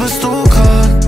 bist du grad?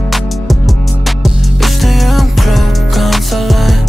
Ich stehe im Club, ganz allein,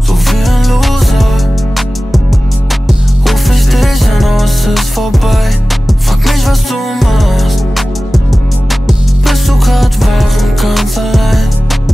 so wie ein Loser. Ruf ich dich an, oh, es ist vorbei. Frag mich, was du machst. Bist du grad wach und ganz allein?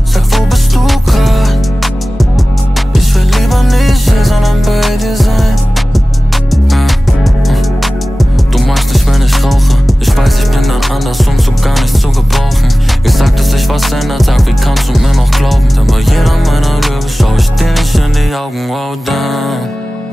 Sag, wo bist du grad? Ich will lieber nicht hier, sondern bei dir sein. Du magst nicht, wenn ich rauche. Ich weiß, ich bin dann anders und so gar nicht Augen, wow, damn.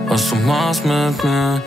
Was du machst mit mir?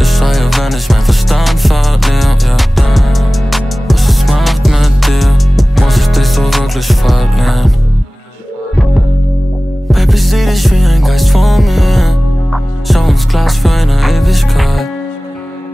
Ich schreie, wenn ich meinen Verstand verliere, ja, damn. Was es macht mit dir? Muss ich dich so wirklich verlieren? Baby, seh dich wie ein Geist vor mir. Schau ins Glas für eine Ewigkeit.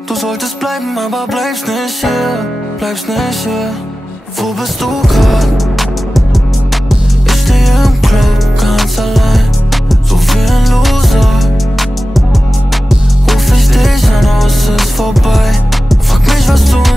Du solltest bleiben, aber bleibst nicht hier, bleibst nicht hier. Wo bist du grad? dejas tú